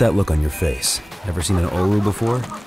That look on your face? Ever seen an Oru before?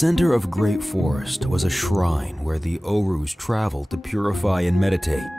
Center of Great Forest was a shrine where the Orus traveled to purify and meditate.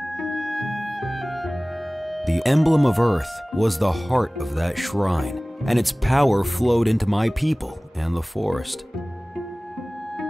The emblem of Earth was the heart of that shrine, and its power flowed into my people and the forest.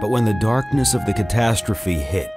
But when the darkness of the catastrophe hit,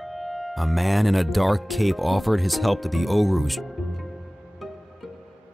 a man in a dark cape offered his help to the Orus.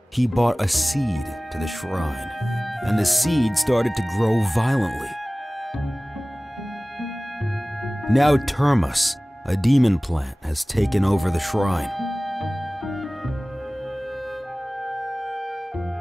He bought a seed to the shrine, and the seed started to grow violently. Now Termus, a demon plant, has taken over the shrine.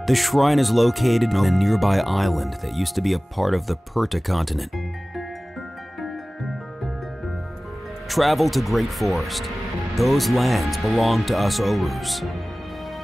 The shrine is located on a nearby island that used to be a part of the Perta continent. Travel to Great Forest. Those lands belong to us Orus.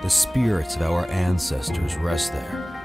The spirits of our ancestors rest there.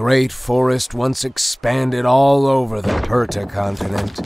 Great forest once expanded all over the Perta continent,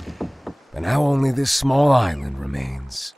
but now only this small island remains.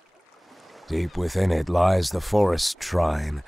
Deep within it lies the forest shrine,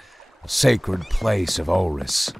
a sacred place of Oris.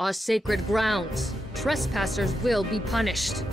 Are sacred grounds. Trespassers will be punished.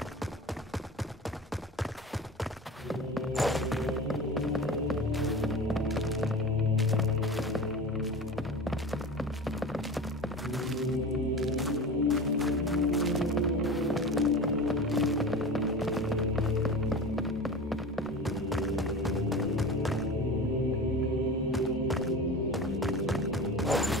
you.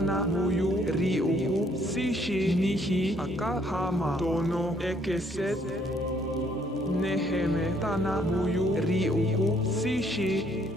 Muyu Ryugu Sishi Nihi Akahama Ekeset Neheme Tana Ryugu Sishi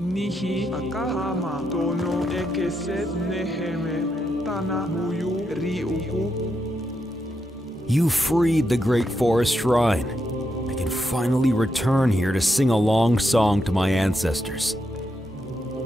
Nihi Akahama Ekeset Neheme Tana Ryugu You freed the Great Forest Shrine. I can finally return here to sing a long song to my ancestors.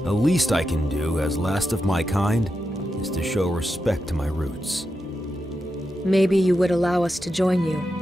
The least I can do as last of my kind is to show respect to my roots. Maybe you would allow us to join you.